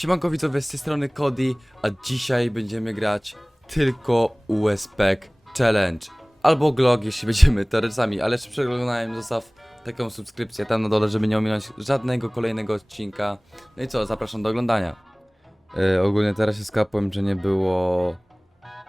Siemanko widzowie, z tej strony Cody, a dzisiaj będziemy grać tylko USPEC Challenge. Albo Glock, jeśli będziemy terrorystami, ale jeszcze przed oglądaniem zostaw taką subskrypcję tam na dole, żeby nie ominąć żadnego kolejnego odcinka. No i co, zapraszam do oglądania. E, Ogólnie teraz się skapłem, że nie było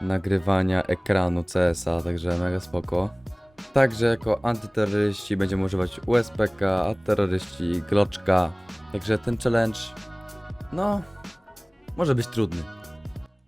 nagrywania ekranu CS-a, także mega spoko. Także jako antyterroryści będziemy używać USPK, a terroryści Gloczka. Także ten challenge no, może być trudny.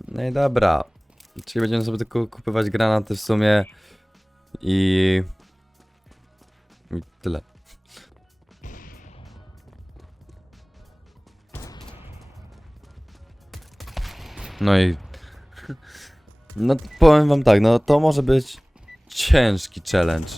No i dobra. Czyli będziemy sobie tylko kupować granaty w sumie i... I tyle. No i... No powiem wam tak, no to może być ciężki challenge.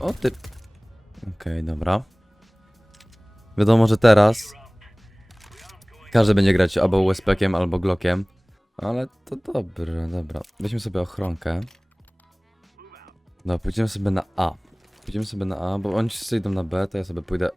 O ty... Okej, dobra. Wiadomo, że teraz każdy będzie grać albo USP-kiem, albo Glockiem. Ale to dobre, dobra. Weźmy sobie ochronkę. No, pójdziemy sobie na A. Pójdziemy sobie na A, bo oni wszyscy idą na B, to ja sobie pójdę...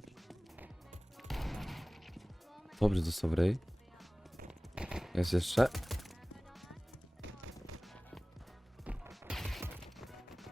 Dobrze, w ryj. Jest jeszcze.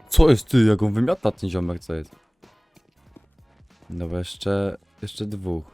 Co jest ty? Jak on wymiata ten ziomek, co jest? Dobra, jeszcze... Jeszcze dwóch.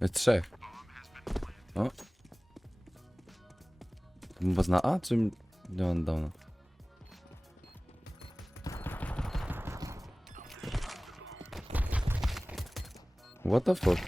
E, trzech. O. To bomba na A, czy nie on downa? What the fuck?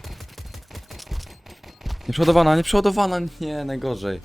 Nieprzeładowana, nieprzeładowana, nie, najgorzej.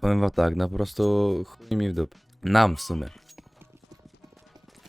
Powiem wam tak, no po prostu chuj mi w dup. Nam w sumie.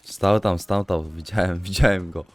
Stał tam, stał tam, widziałem, widziałem go.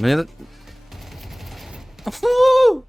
No nie... Uhu!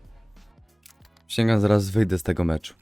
Sięgam, zaraz wyjdę z tego meczu.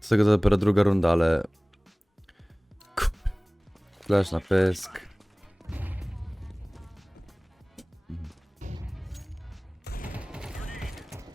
Z tego to dopiero druga runda, ale... Flash na pysk.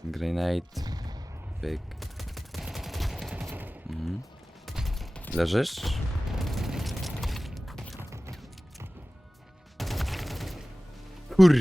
Grenade. Pyk. Mhm. Leżysz? Kur...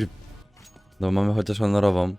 No mamy chociaż honorową.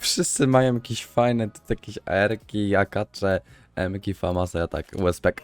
Wszyscy mają jakieś fajne, tu jakieś AR-ki, akacze, M-ki, Famasa, ja tak, USPek.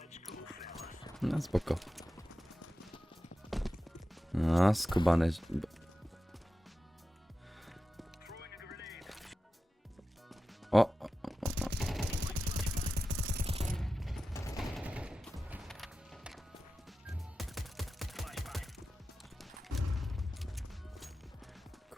No spoko. No, skubany.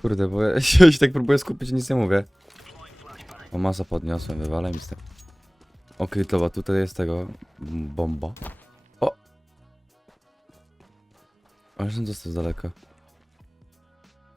Kurde, bo ja się tak próbuję skupić nic nie mówię. O, masa podniosłem, wywalaj mi z tego. Okej, dobra, tutaj jest tego bomba. O! Ale że dostał z daleka.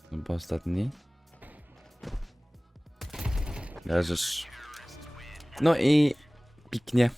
Chyba ostatni. Leżysz. No i... Piknie.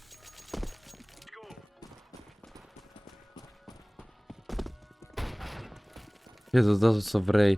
Jezu, to co w rej.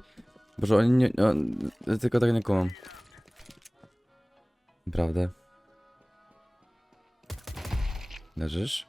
Boże, oni nie... On, tylko tak nie kumam. Naprawdę. Leżysz?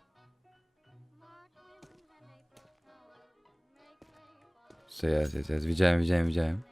Co jest, jest, jest. Widziałem, widziałem, widziałem.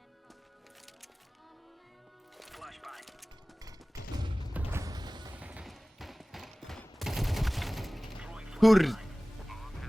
Kur...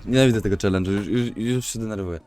Nienawidzę tego challenge'u, już, już, już się denerwuję.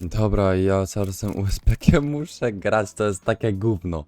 Dobra, ja tym USP-kiem muszę grać, to jest takie gówno.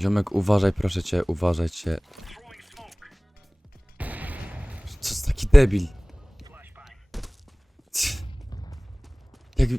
Ziomek, uważaj, proszę cię, uważaj cię. Co jest taki debil? Jak...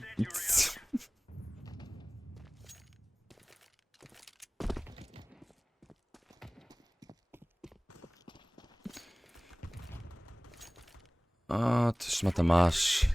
A, ty szmata masz.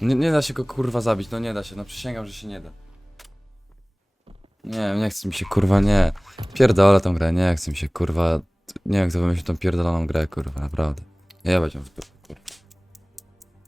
Nie, nie da się go kurwa zabić, no nie da się, no przysięgam, że się nie da. Nie, nie chce mi się kurwa, nie. Pierdolę tą grę, nie chce mi się kurwa Nie wiem, kto wymyślił tą pierdoloną grę, kurwa, naprawdę. Ja będzie w dupę, kurwa.